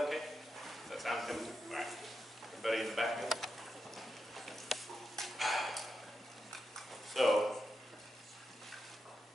Okay. All right. Everybody in the back? So,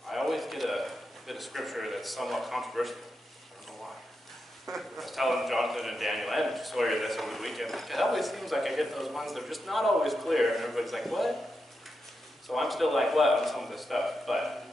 I always get a bit of scripture that's somewhat controversial. I don't know why. I was telling Jonathan and Daniel and Sawyer this over the weekend. It always seems like I get those ones that are just not always clear, and everybody's like, what? So I'm still like, what on some of this stuff, but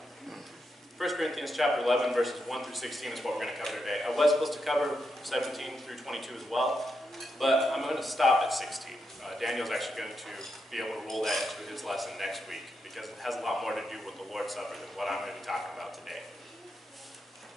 1 Corinthians chapter 11, verses 1 through 16 is what we're going to cover today. I was supposed to cover 17 through 22 as well, but I'm going to stop at 16. Uh, Daniel's actually going to be able to roll that into his lesson next week because it has a lot more to do with the Lord's Supper than what I'm going to be talking about today.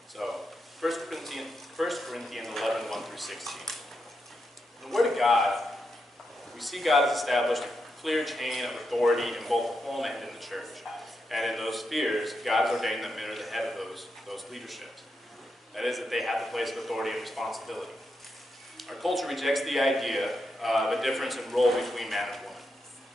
So, 1 Corinthians, 1 Corinthians 11, 1 through 16. In the Word of God, we see God has established a clear chain of authority in both the home and in the church. And in those spheres, God has ordained that men are the head of those, those leaderships. That is, that they have the place of authority and responsibility. Our culture rejects the idea of a difference in role between man and woman.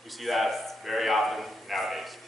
We see that very often nowadays.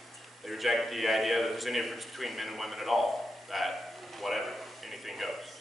They reject the idea that there's any difference between men and women at all, that whatever, anything goes.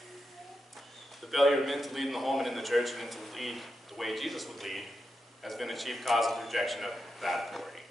The failure of men to lead in the home and in the church and to lead the way Jesus would lead has been a chief cause of rejection of that authority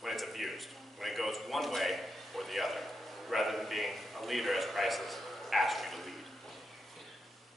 when it's abused when it goes one way or the other, rather than being a leader as Christ has asked you to lead.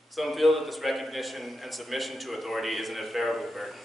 Some feel that this recognition and submission to authority is an unbearable burden,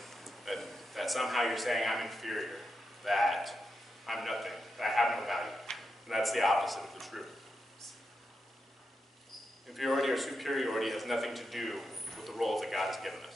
that, that somehow you're saying I'm inferior, that I'm nothing, that I have no value. And that's the opposite of the truth. Inferiority or superiority has nothing to do with the roles that God has given us.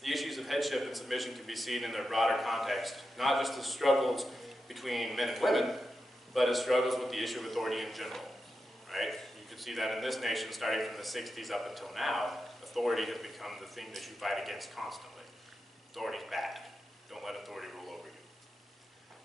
The issues of headship and submission can be seen in their broader context, not just as struggles between men and women, but it struggles with the issue of authority in general, right? You can see that in this nation, starting from the 60s up until now, authority has become the thing that you fight against constantly. Authority is bad. Don't let authority rule over you.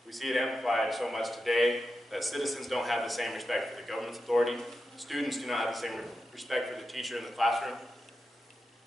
We see it amplified so much today that citizens don't have the same respect for the government's authority, students do not have the same respect for the teacher in the classroom,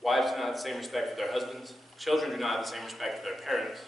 wives do not have the same respect for their husbands, children do not have the same respect for their parents,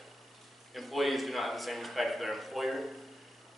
Employees do not have the same respect for their employer,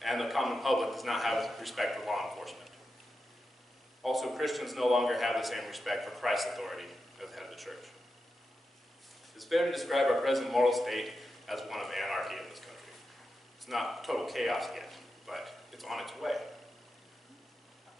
and the common public does not have respect for law enforcement. Also, Christians no longer have the same respect for Christ's authority as head of the church. It's fair to describe our present moral state as one of anarchy in this country. It's not total chaos yet, but it's on its way.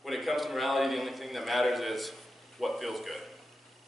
When it comes to morality, the only thing that matters is what feels good.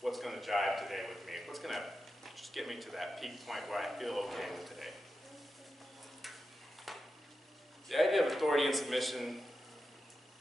What's going to jive today with me? What's going to just get me to that peak point where I feel okay with today? The idea of authority and submission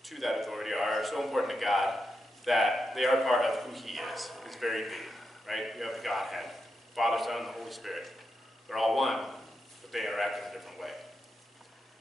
to that authority are so important to God that they are part of who He is, His very being, right? You have the Godhead, Father, Son, and the Holy Spirit. They're all one, but they interact in a different way.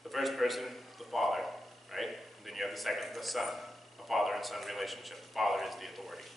The first person, the Father, right? And then you have the second, the Son, a father and son relationship. The Father is the authority.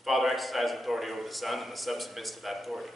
The Father exercises authority over the Son, and the Son submits to that authority.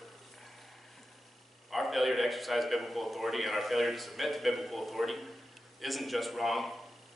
Our failure to exercise biblical authority and our failure to submit to biblical authority isn't just wrong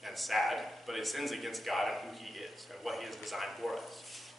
and sad, but it sins against God and who He is and what He has designed for us.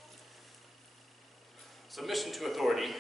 Submission to authority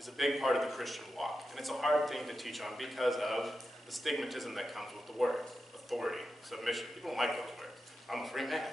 is a big part of the Christian walk, and it's a hard thing to teach on because of the stigmatism that comes with the word authority, submission. People don't like those words. I'm a free man.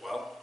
Well,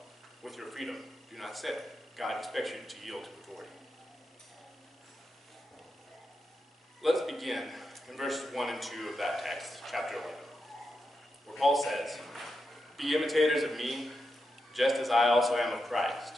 with your freedom, do not sin. God expects you to yield to authority. Let's begin in verses 1 and 2 of that text, chapter 11, where Paul says, Be imitators of me, just as I also am of Christ.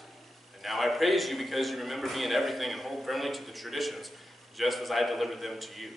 And now I praise you because you remember me in everything and hold firmly to the traditions, just as I delivered them to you.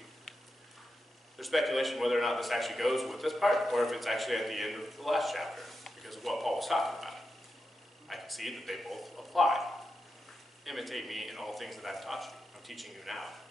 There's speculation whether or not this actually goes with this part, or if it's actually at the end of the last chapter, because of what Paul was talking about. I can see that they both apply. Imitate me in all things that I've taught you. I'm teaching you now.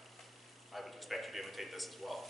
I would expect you to imitate this as well.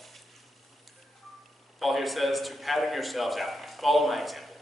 Paul here says to pattern yourselves after me. Follow my example,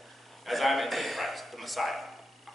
as I imitate Christ, the Messiah.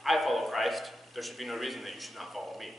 I follow Christ. There should be no reason that you should not follow me.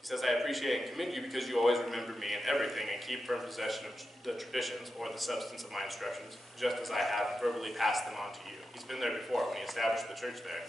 He says, I appreciate and commend you because you always remember me in everything and keep firm possession of the traditions or the substance of my instructions, just as I have verbally passed them on to you. He's been there before when he established the church there.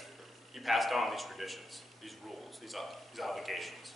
He passed on these traditions, these rules, these, uh, these obligations.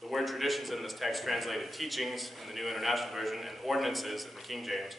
The word traditions in this text translated teachings in the New International Version and ordinances in the King James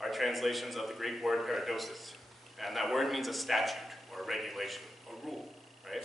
are translations of the Greek word paradosis. And that word means a statute or a regulation, a rule, right?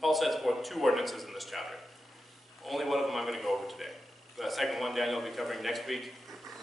Paul sets forth two ordinances in this chapter. Only one of them I'm going to go over today. The second one Daniel will be covering next week.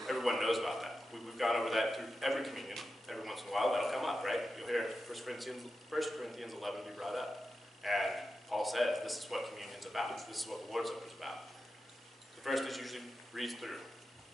Everyone knows about that. We, we've gone over that through every communion. Every once in a while, that'll come up, right? You'll hear 1 Corinthians, 1 Corinthians 11 be brought up. And Paul says this is what communion's about. This is what the Lord's Supper is about. The first is usually breezed through,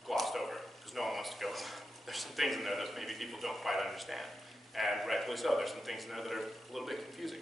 glossed over, because no one wants to go. There's some things in there that maybe people don't quite understand. And rightfully so. There's some things in there that are a little bit confusing.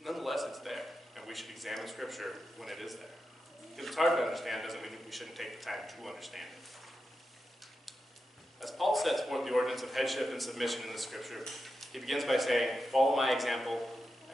Nonetheless, it's there, and we should examine Scripture when it is there. If it's hard to understand doesn't mean we shouldn't take the time to understand it. As Paul sets forth the ordinance of headship and submission in the Scripture, he begins by saying, Follow my example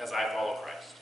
as I follow Christ.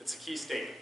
It's a key statement,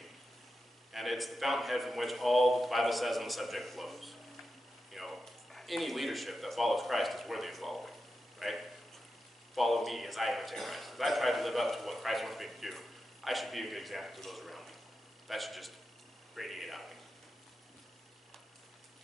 and it's the fountainhead from which all the Bible says on the subject flows. You know, any leadership that follows Christ is worthy of following, right? follow me as I imitate Christ. As I try to live up to what Christ wants me to do, I should be a good example to those around me. That should just radiate out of me.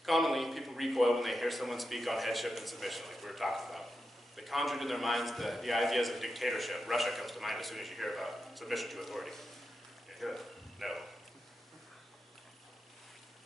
Commonly, people recoil when they hear someone speak on headship and submission, like we were talking about. They conjure to their minds the, the ideas of dictatorship. Russia comes to mind as soon as you hear about submission to authority. No.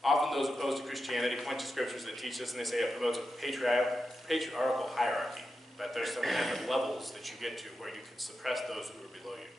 Often those opposed to Christianity point to scriptures that teach this and they say it promotes a patriarchal hierarchy that there's some kind of levels that you get to where you can suppress those who are below you.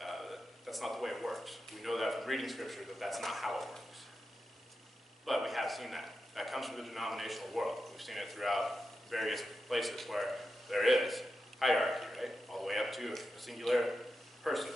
Uh, that's not the way it works. We know that from reading scripture that that's not how it works. But we have seen that. That comes from the denominational world. We've seen it throughout various places where there is hierarchy, right? All the way up to a singular person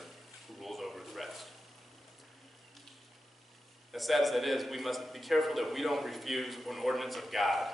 who rules over the rest. As sad as that is, we must be careful that we don't refuse an ordinance of God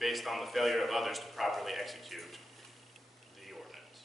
based on the failure of others to properly execute the ordinance.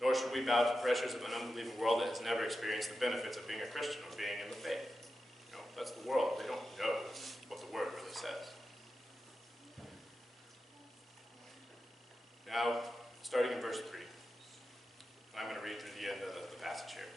Nor should we bow to pressures of an unbelieving world that has never experienced the benefits of being a Christian or being in the faith. You know, that's the world. They don't know what the word really says. Now, starting in verse 3, I'm going to read through the end of the, the passage here.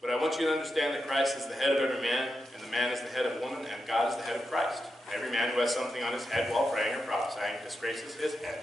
But I want you to understand that Christ is the head of every man, and the man is the head of woman, and God is the head of Christ. Every man who has something on his head while praying or prophesying disgraces his head,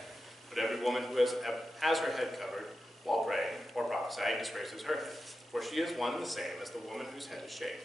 but every woman who has, has her head covered while praying or prophesying disgraces her head. For she is one and the same as the woman whose head is shaved.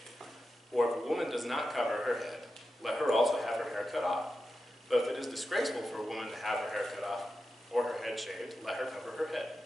For if a woman does not cover her head, let her also have her hair cut off. If it is disgraceful for a woman to have her hair cut off or her head shaved, let her cover her head.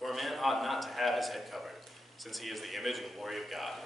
For a man ought not to have his head covered, since he is the image and glory of God.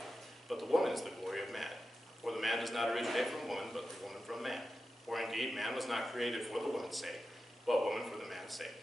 But the woman is the glory of man. For the man does not originate from woman, but the woman from man. For indeed, man was not created for the woman's sake, but woman for the man's sake.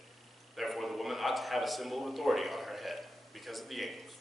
Therefore, the woman ought to have a symbol of authority on her head, because of the angels.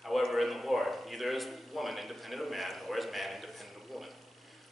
However, in the Lord, neither is woman independent of man, nor is man independent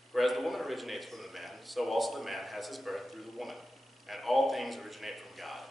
of woman. For as the woman originates from the man, so also the man has his birth through the woman. And all things originate from God.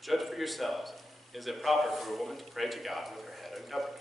Judge for yourselves. Is it proper for a woman to pray to God with her head uncovered?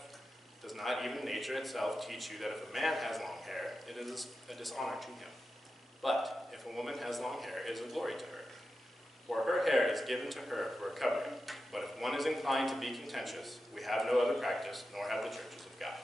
Does not even nature itself teach you that if a man has long hair, it is a dishonor to him? But if a woman has long hair, it is a glory to her. For her hair is given to her for a covering. But if one is inclined to be contentious, we have no other practice, nor have the churches of God.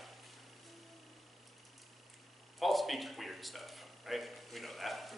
Paul speaks weird stuff, right? We know that.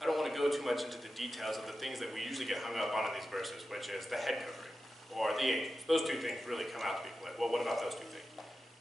I don't want to go too much into the details of the things that we usually get hung up on in these verses, which is the head covering or the angels. Those two things really come out to people like, well, what about those two things?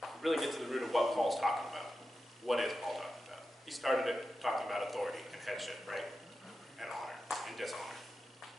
We really get to the root of what Paul's talking about. What is Paul talking about? He started it talking about authority and headship, right? And honor and dishonor.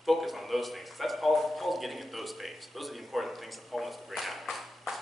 Focus on those things. That's Paul, Paul's getting at those things. Those are the important things that Paul wants to bring out.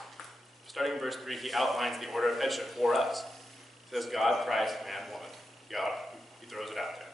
Starting in verse 3, he outlines the order of headship for us. He says God, Christ, man, woman. God, he throws it out there.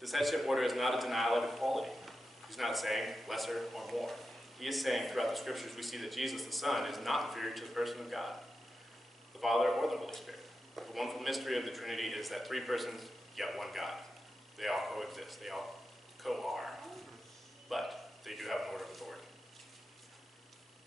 This headship order is not a denial of equality. He's not saying lesser or more. He is saying throughout the scriptures, we see that Jesus, the Son, is not inferior to the person of God, the Father or the Holy Spirit. The wonderful mystery of the Trinity is that three persons, yet one God. They all coexist, they all co-are, but they do have an order of authority.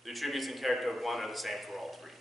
The attributes and character of one are the same for all three.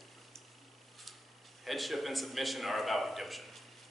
Headship and submission are about redemption,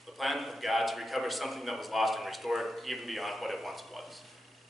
the plan of God to recover something that was lost and restore it even beyond what it once was.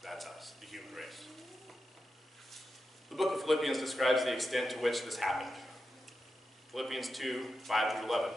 That's us, the human race. The book of Philippians describes the extent to which this happened. Philippians 2, 5 through 11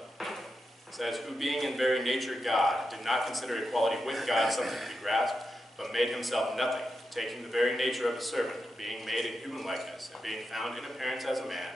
says, Who being in very nature God, did not consider equality with God something to be grasped, but made himself nothing, taking the very nature of a servant, being made in human likeness, and being found in appearance as a man,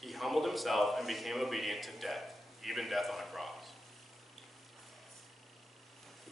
he humbled himself and became obedient to death, even death on a cross.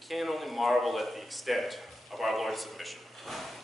Can only marvel at the extent of our Lord's submission.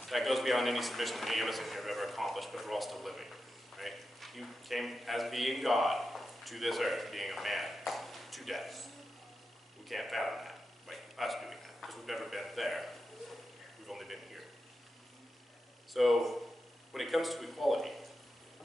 That goes beyond any submission that any of us in here have ever accomplished, but we're all still living. Right? You came as being God to this earth, being a man, to death. We can't fathom that, like us doing that, because we've never been there. We've only been here. So, when it comes to equality,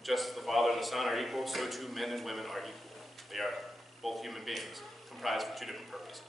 just as the Father and the Son are equal, so too men and women are equal. They are both human beings, comprised of two different purposes.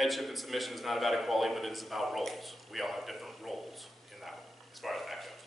Headship and submission is not about equality, but it is about roles. We all have different roles in that, as far as that goes.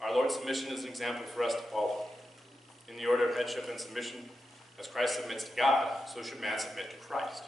Our Lord's submission is an example for us to follow. In the order of headship and submission, as Christ submits to God, so should man submit to Christ.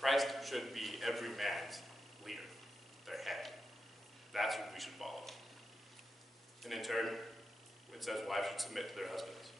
Christ should be every man's leader, their head. That's what we should follow. And in turn, it says wives should submit to their husbands.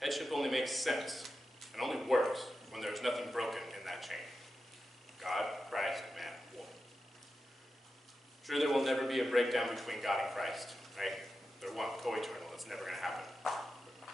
Headship only makes sense and only works when there is nothing broken in that chain. God, Christ, man, woman. Sure, there will never be a breakdown between God and Christ, right? They're one, co-eternal. That's never going to happen.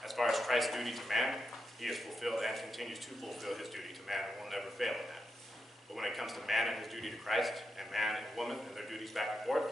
As far as Christ's duty to man, he has fulfilled and continues to fulfill his duty to man and will never fail in that. But when it comes to man and his duty to Christ, and man and woman and their duties back and forth,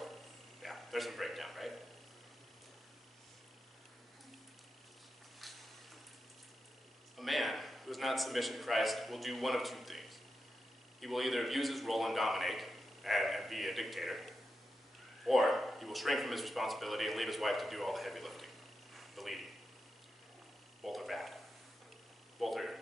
yeah, there's some breakdown, right? A is not submission Christ will do one of two things. He will either abuse his role and dominate and, and be a dictator, or he will shrink from his responsibility and leave his wife to do all the heavy lifting, the leading. Both are bad. Both are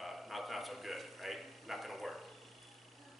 uh, not, not so good, right? Not going to work.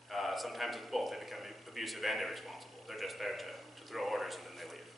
Uh, sometimes it's both. They become abusive and irresponsible. They're just there to, to throw orders and then they leave.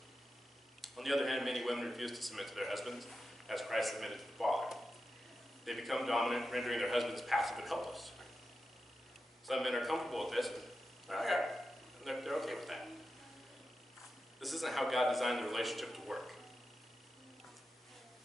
On the other hand, many women refuse to submit to their husbands as Christ submitted to the Father. They become dominant, rendering their husbands passive and helpless. Some men are comfortable with this, and they're, they're okay with that. This isn't how God designed the relationship to work.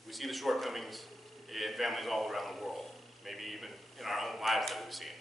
We see the shortcomings in families all around the world, maybe even in our own lives that we've seen.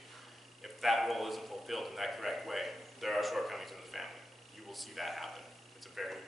If that role isn't fulfilled in that correct way, there are shortcomings in the family. You will see that happen. It's a very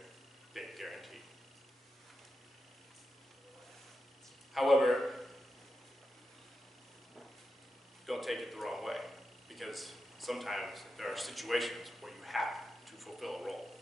big guarantee. However, don't take it the wrong way, because sometimes there are situations where you have to fulfill a role.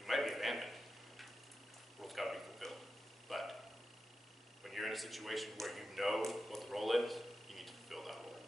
You might be abandoned. The role's got to be fulfilled. But when you're in a situation where you know what the role is, you need to fulfill that role.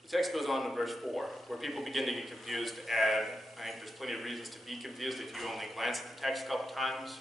The text goes on to verse 4, where people begin to get confused, and I think there's plenty of reasons to be confused. If you only glance at the text a couple times,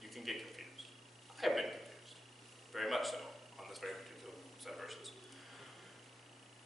you can get confused. I have been confused, very much so, this very particular set of verses.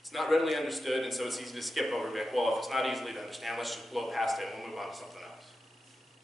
It's not readily understood, and so it's easy to skip over it. Well, if it's not easily to understand, let's just blow past it and we'll move on to something else.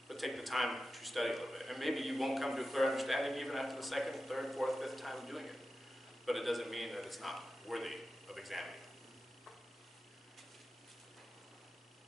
But take the time to study a little bit. And maybe you won't come to a clear understanding even after the second, third, fourth, fifth time doing it. But it doesn't mean that it's not worthy of examining.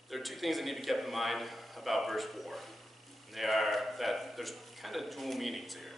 There are two things that need to be kept in mind about verse 4. And they are that there's kind of dual meanings here.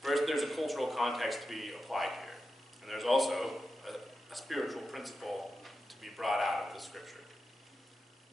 First, there's a cultural context to be applied here. And there's also a, a spiritual principle to be brought out of the scripture.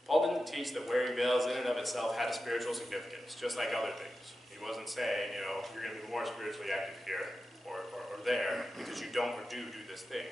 Paul didn't teach that wearing veils in and of itself had a spiritual significance, just like other things. He wasn't saying, you know, you're going to be more spiritually active here or, or, or there because you don't or do do this thing.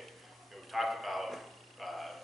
You know, we talked about uh,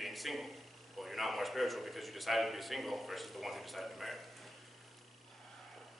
being single. Well, you're not more spiritual because you decided to be single versus the one who decided to marry.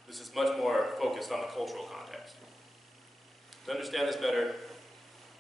This is much more focused on the cultural context. To understand this better,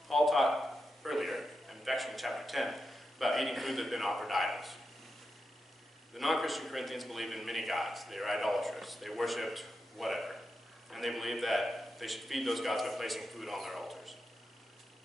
Paul taught earlier, in actually in chapter 10, about eating food that had been offered idols. The non-Christian Corinthians believed in many gods. They were idolatrous. They worshipped whatever. And they believed that they should feed those gods by placing food on their altars.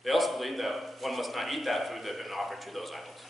They also believed that one must not eat that food that had been offered to those idols.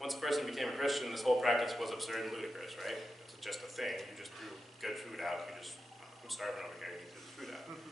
Once a person became a Christian, this whole practice was absurd and ludicrous, right? It's just a thing. You just threw good food out. You just, I'm starving over here, you threw the food out.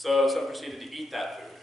So some proceeded to eat that food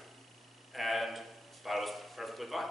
and thought it was perfectly fine.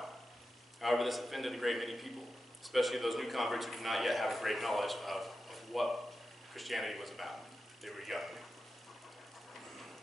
However, this offended a great many people, especially those new converts who did not yet have a great knowledge of, of what Christianity was about. They were young.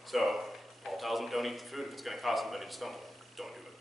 So Paul tells them, don't eat the food if it's going to cause somebody to stumble. Don't do it.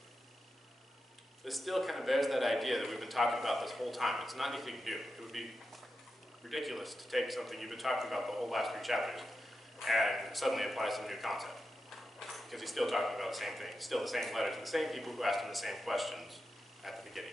this still kind of bears that idea that we've been talking about this whole time. It's not anything new. It would be ridiculous to take something you've been talking about the whole last three chapters and suddenly apply some new concept. Because he's still talking about the same thing, still the same letter to the same people who asked him the same questions at the beginning.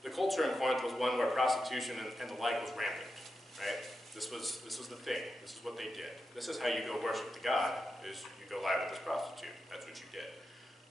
The culture in Corinth was one where prostitution and, and the like was rampant, right? This was, this was the thing. This is what they did. This is how you go worship the God, is you go lie with this prostitute. That's what you did.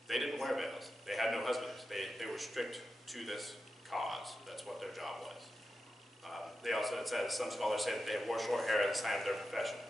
They didn't wear veils. They had no husbands. They, they were strict to this cause. That's what their job was. Um, they also, it says, some scholars say that they wore short hair as a sign of their profession.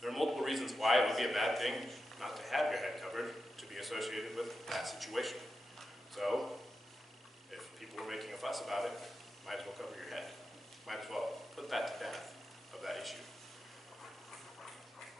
There are multiple reasons why it would be a bad thing not to have your head covered to be associated with that situation. So, if people were making a fuss about it, might as well cover your head. Might as well put that to death of that issue.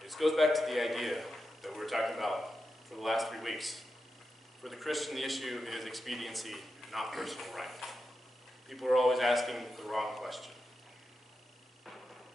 This goes back to the idea that we were talking about for the last three weeks. For the Christian, the issue is expediency, not personal right. People are always asking the wrong question.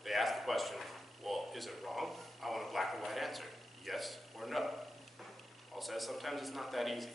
They ask the question, well, is it wrong? I want a black or white answer, yes or no. Paul says sometimes it's not that easy.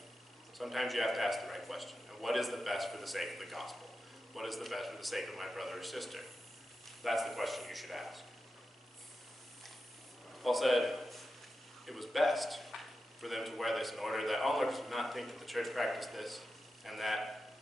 Sometimes you have to ask the right question. And what is the best for the sake of the gospel? What is the best for the sake of my brother or sister? That's the question you should ask. Paul said it was best for them to wear this in order that onlookers would not think that the church practiced this and that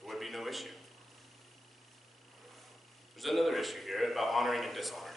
there would be no issue. There's another issue here about honoring and dishonoring.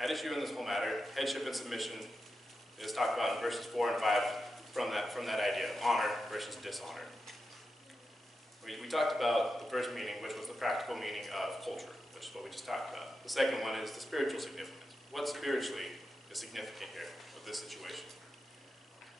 At issue in this whole matter, headship and submission is talked about in verses 4 and 5 from that, from that idea of honor versus dishonor. We, we talked about the first meaning, which was the practical meaning of culture, which is what we just talked about. The second one is the spiritual significance. What spiritually is significant here with this situation?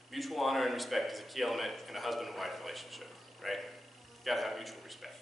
Mutual honor and respect is a key element in a husband and wife relationship, right? You gotta have mutual respect.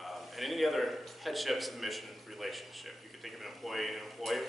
Um, and any other headship submission relationship, you think of an employee and an employer,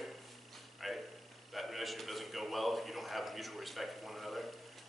right? That relationship doesn't go well if you don't have mutual respect for one another.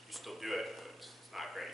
You still do it, but it's not great.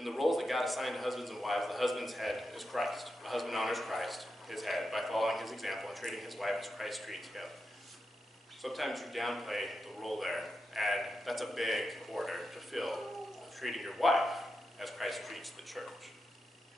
In the roles that God assigned to husbands and wives, the husband's head is Christ. The husband honors Christ, his head, by following his example and treating his wife as Christ treats him. Sometimes you downplay the role there, and that's a big order to fill, treating your wife as Christ treats the church.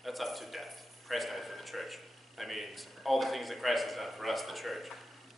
That's up to death. Christ died for the church. That means all the things that Christ has done for us, the church,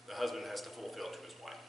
the husband has to fulfill to his wife.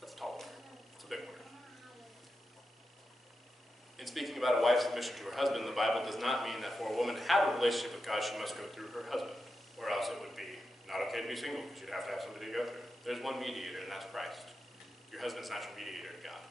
That's a tall order. It's a big order. In speaking about a wife's submission to her husband, the Bible does not mean that for a woman to have a relationship with God, she must go through her husband, or else it would be not okay to be single because you'd have to have somebody to go through. There's one mediator, and that's Christ. Your husband's not your mediator to God.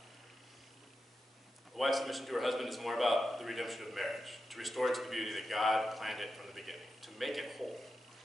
A wife's submission to her husband is more about the redemption of marriage, to restore it to the beauty that God planned it from the beginning, to make it whole,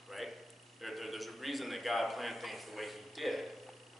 right? There, there, there's a reason that God planned things the way he did,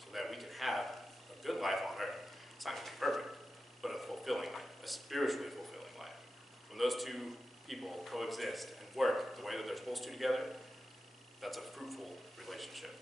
so that we can have a good life on earth. It's not going to be perfect, but a fulfilling life, a spiritually fulfilling life. When those two people coexist and work the way that they're supposed to together, that's a fruitful relationship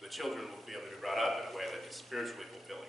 the children will be able to be brought up in a way that is spiritually fulfilling.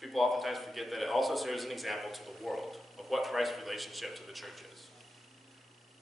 People oftentimes forget that it also serves an example to the world of what Christ's relationship to the church is.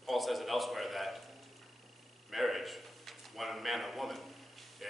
Paul says it elsewhere that marriage, one man and woman,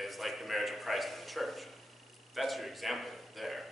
is like the marriage of Christ and the church. That's your example there.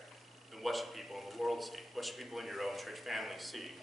Then what should people in the world see? What should people in your own church family see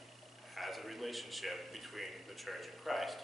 as a relationship between the church and Christ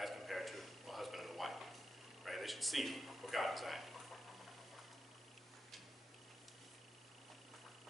as compared to a husband and a wife? right? They should see what God designed.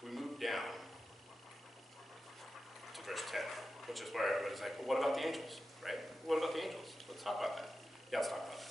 We move down to verse 10, which is where everybody's like, well, what about the angels, right? What about the angels? Let's talk about that. Yeah, let's talk about that.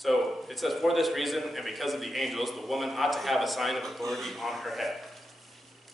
So it says, for this reason, and because of the angels, the woman ought to have a sign of authority on her head.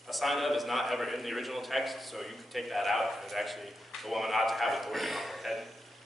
A sign of is not ever in the original text, so you could take that out. It's actually, the woman ought to have authority on her head.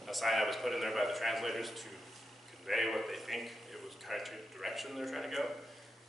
A sign of is put in there by the translators to convey what they think it was kind of the direction they're trying to go.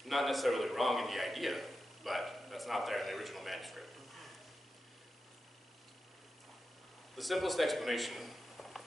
Not necessarily wrong in the idea, but that's not there in the original manuscript. The simplest explanation,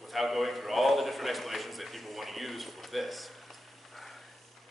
without going through all the different explanations that people want to use for this,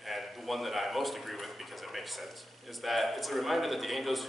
and the one that I most agree with because it makes sense, is that it's a reminder that the angels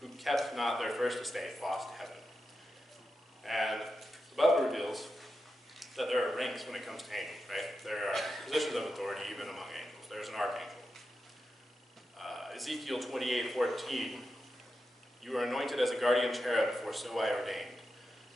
who kept not their first estate lost heaven. And the Bible reveals that there are ranks when it comes to angels, right? There are positions of authority even among angels. There's an an archangel. Ezekiel 28, 14, you are anointed as a guardian cherub, for so I ordained.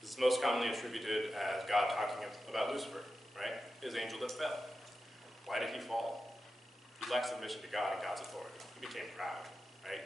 This is most commonly attributed as God talking about Lucifer, right? His angel that fell. Why did he fall? He lacked submission to God and God's authority. He became proud, right?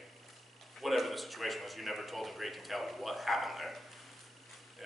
Whatever the situation was, you never told in great detail what happened there.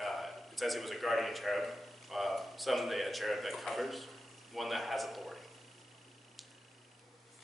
Uh, it says he was a guardian cherub. Uh, some say a cherub that covers, one that has authority.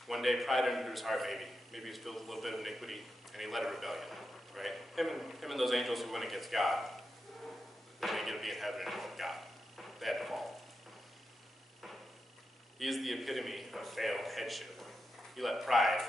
One day pride entered his heart, maybe. Maybe he's filled with a little bit of iniquity, and he led a rebellion, right? Him and, him and those angels who went against God, they get to be in heaven anymore with God. They had to fall. He is the epitome of failed headship. He let pride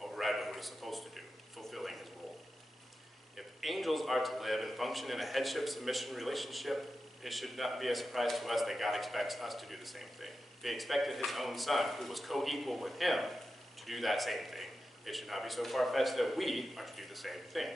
override what he was supposed to do, fulfilling his role. If angels are to live and function in a headship-submission relationship, it should not be a surprise to us that God expects us to do the same thing. He expected his own son, who was co-equal with him, to do that same thing, it should not be so far-fetched that we are to do the same thing.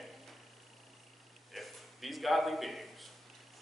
If these godly beings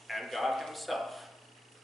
and God himself,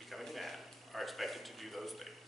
becoming man, are expected to do those things,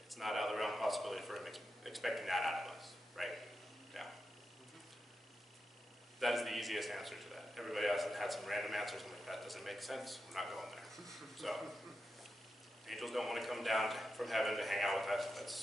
it's not out of the realm of possibility for him ex- expecting that out of us, right? Yeah. Mm-hmm. That is the easiest answer to that. Everybody else has had some random answers, I'm like, that doesn't make sense, We're not going there. So, angels don't want to come down from heaven to hang out with us, that's,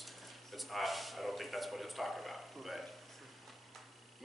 that's not, I don't think that's what he was talking about, hmm. but.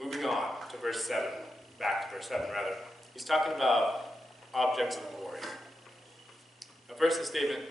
Moving on to verse seven, back to verse seven rather, he's talking about objects of glory. At first, the statement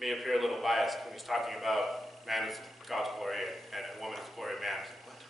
may appear a little biased when he's talking about man is God's glory and, and woman is glory of man. Like, what?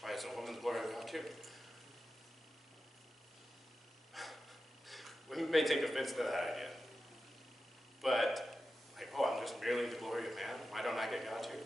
Why is a woman's glory of God too? we may take offense to that idea. But, like, oh, I'm just merely the glory of man? Why don't I get God too?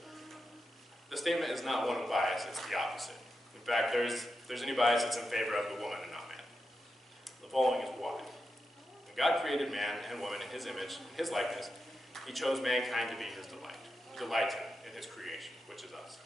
The statement is not one of bias, it's the opposite. In fact, there's, if there's any bias, it's in favor of the woman and not man. The following is why. When God created man and woman in his image, in his likeness, he chose mankind to be his delight. He delights in his creation, which is us.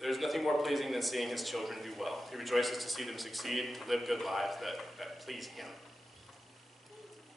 There's nothing more pleasing than seeing his children do well. He rejoices to see them succeed, live good lives that, that please him.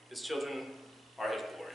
His children are his glory.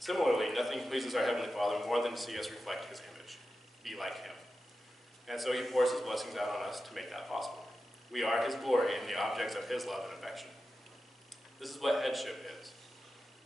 Similarly, nothing pleases our Heavenly Father more than to see us reflect his image, be like him. And so he pours his blessings out on us to make that possible. We are his glory and the objects of his love and affection. This is what headship is.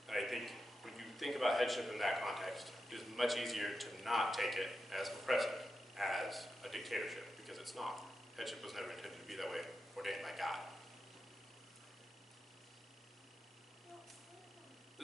And I think when you think about headship in that context, it is much easier to not take it as oppressive, as a dictatorship, because it's not. Headship was never intended to be that way, ordained by God.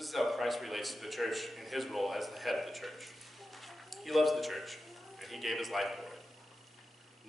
This is how Christ relates to the church in his role as the head of the church. He loves the church, and he gave his life for it.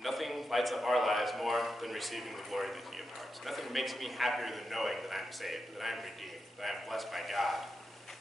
Nothing lights up our lives more than receiving the glory that he imparts. Nothing makes me happier than knowing that I'm saved, that I'm redeemed, that I'm blessed by God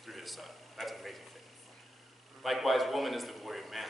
through his son. That's an amazing thing. Likewise, woman is the glory of man.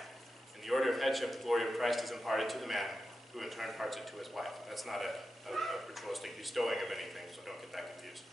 In the order of headship, the glory of Christ is imparted to the man, who in turn imparts it to his wife. That's not a, a, a ritualistic bestowing of anything, so don't get that confused.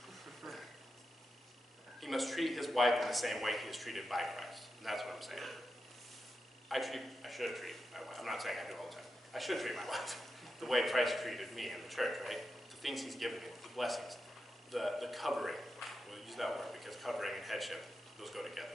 He must treat his wife in the same way he is treated by Christ. And that's what I'm saying. I treat, I should treat my wife. I'm not saying I do all the time. I should treat my wife the way Christ treated me in the church, right? The things he's given me, the blessings, the, the covering. We'll use that word because covering and headship, those go together.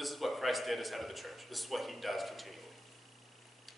This is what Christ did as head of the church. This is what he does continually.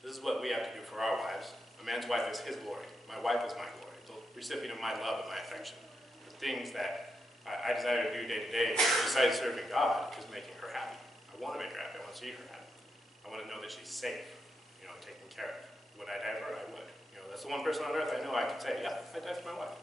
This is what we have to do for our wives. A man's wife is his glory. My wife is my glory, the recipient of my love and my affection. Things that I, I desire to do day to day, besides serving God, is making her happy. I want to make her happy. I want to see her happy. I want to know that she's safe, you know, taken care of. Would I die for her? I would. You know, that's the one person on earth I know I can say, yeah, I'd die for my wife.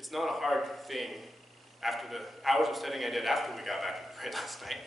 It's not a hard thing after the hours of studying I did after we got back from prayer last night.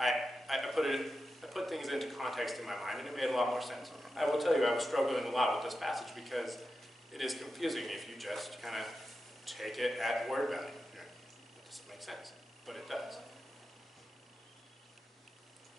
I, I put it, I put things into context in my mind, and it made a lot more sense. I will tell you, I was struggling a lot with this passage because it is confusing if you just kind of take it at word value. It doesn't make sense, but it does.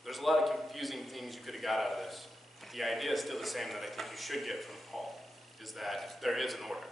There's a lot of confusing things you could have got out of this. The idea is still the same that I think you should get from Paul, is that there is an order.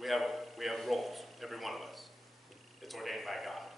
We have, we have roles, every one of us. It's ordained by God.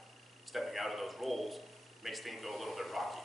Stepping out of those roles makes things go a little bit rocky.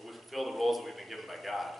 When we fulfill the roles that we've been given by God,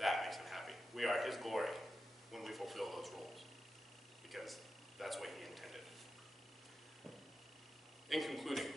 that makes him happy. We are his glory when we fulfill those roles, because that's what he intended. In concluding,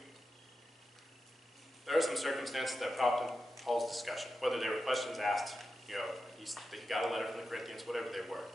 there are some circumstances that prompted Paul's discussion, whether they were questions asked, you know, he's, he got a letter from the Corinthians, whatever they were.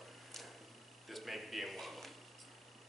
This may be in one of them.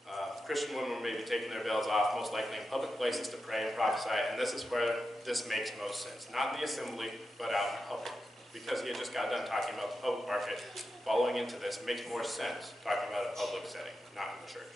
Uh, Christian women were maybe taking their veils off, most likely in public places to pray and prophesy, and this is where this makes most sense. Not in the assembly, but out in public. Because he had just got done talking about the public market, following into this makes more sense talking about a public setting, not in the church.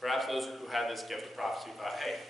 Perhaps those who had this gift of prophecy thought, hey,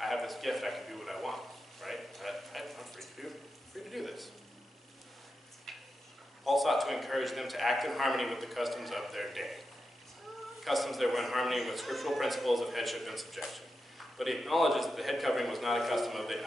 I have this gift, I can do what I want, right? I, I'm free to do, free to do this. Paul sought to encourage them to act in harmony with the customs of their day. Customs that were in harmony with scriptural principles of headship and subjection. But he acknowledges that the head covering was not a custom of the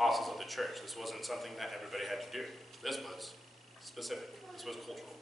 apostles of the church. This wasn't something that everybody had to do. This was specific. This was cultural.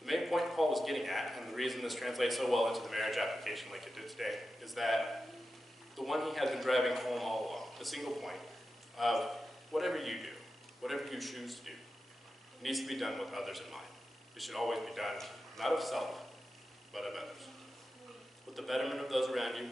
The main point Paul was getting at, and the reason this translates so well into the marriage application like it did today, is that the one he has been driving home all along, the single point of whatever you do, whatever you choose to do, needs to be done with others in mind. It should always be done not of self, but of others. With the betterment of those around you,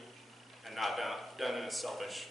and not done, done in a selfish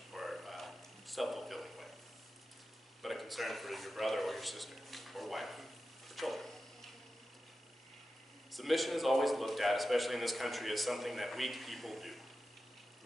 self-fulfilling way, but a concern for your brother or your sister, or wife, or children. Submission is always looked at, especially in this country, as something that weak people do.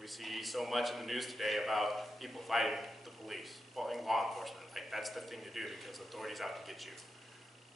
We see so much in the news today about people fighting the police, fighting law enforcement. Like that's the thing to do because authority's out to get you.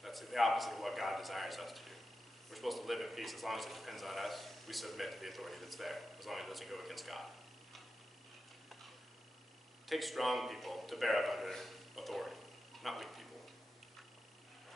That's the opposite of what God desires us to do. We're supposed to live in peace as long as it depends on us. We submit to the authority that's there, as long as it doesn't go against God. It takes strong people to bear up under authority, not weak people.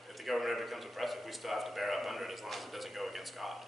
If the government ever becomes oppressive, we still have to bear up under it as long as it doesn't go against God.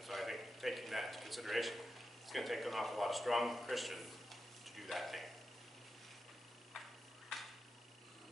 And so I think taking that into consideration, it's going to take an awful lot of strong Christians to do that thing.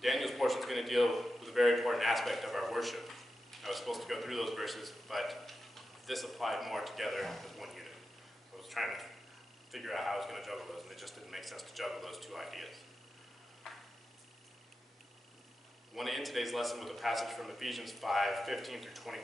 Daniel's portion is going to deal with a very important aspect of our worship. I was supposed to go through those verses, but this applied more together as one unit. I was trying to figure out how I was going to juggle those, and it just didn't make sense to juggle those two ideas. I want to end today's lesson with a passage from Ephesians 5, 15 through 21.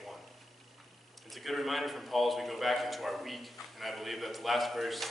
It's a good reminder from Paul as we go back into our week, and I believe that the last verse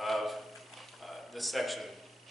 of uh, this section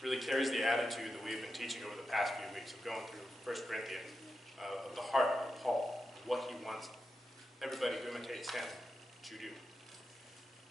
really carries the attitude that we've been teaching over the past few weeks of going through 1 Corinthians, uh, of the heart of Paul, what he wants everybody who imitates him to do.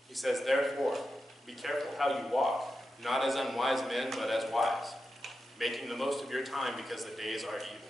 He says, Therefore, be careful how you walk, not as unwise men, but as wise, making the most of your time because the days are evil.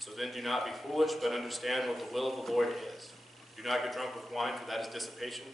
So then do not be foolish, but understand what the will of the Lord is. Do not get drunk with wine, for that is dissipation,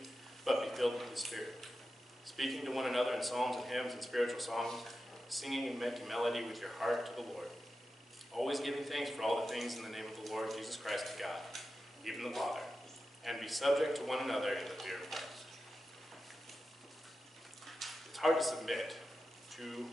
but be filled with the Spirit. Speaking to one another in psalms and hymns and spiritual songs, singing and making melody with your heart to the Lord. Always giving thanks for all the things in the name of the Lord Jesus Christ to God, even the Father, and be subject to one another in the fear of Christ. It's hard to submit to,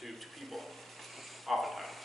to, to people, oftentimes,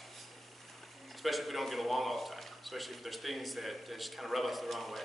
especially if we don't get along all the time, especially if there's things that, just kind of rub us the wrong way.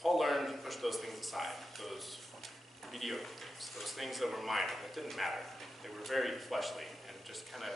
Paul learned to push those things aside, those mediocre things, those things that were minor, that didn't matter. They were very fleshly and just kind of,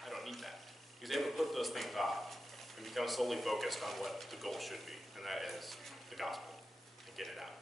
I don't need that. He was able to put those things off and become solely focused on what the goal should be, and that is the gospel, and get it out.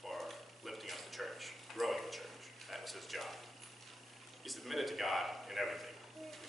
Or lifting up the church, growing the church. That was his job. He submitted to God in everything.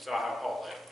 Saw how Paul lived.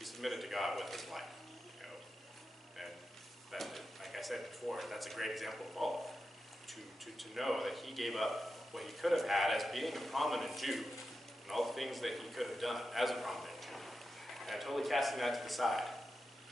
He submitted to God with his life. You know, and that, like I said before, that's a great example of Paul. To, to, to know that he gave up what he could have had as being a prominent Jew and all the things that he could have done as a prominent Jew, and totally casting that to the side,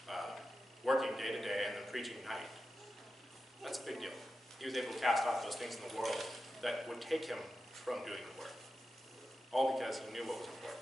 uh, working day to day and then preaching night. That's a big deal. He was able to cast off those things in the world that would take him from doing the work, all because he knew what was important.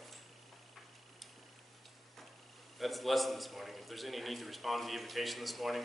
That's the lesson this morning. If there's any need to respond to the invitation this morning,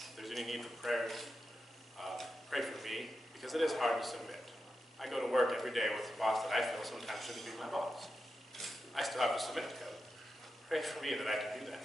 if there's any need for prayers, uh, pray for me, because it is hard to submit. I go to work every day with a boss that I feel sometimes shouldn't be my boss. I still have to submit to God. Pray for me that I can do that.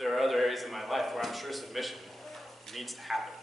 There are other areas in my life where I'm sure submission needs to happen.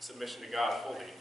Submission to God fully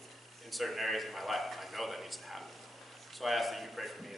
in certain areas of my life. I know that needs to happen. So I ask that you pray for me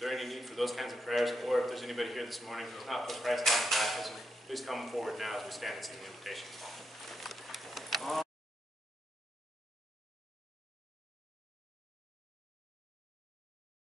there any need for those kinds of prayers, or if there's anybody here this morning who has not put Christ on in baptism, please come forward now as we stand and sing the invitation.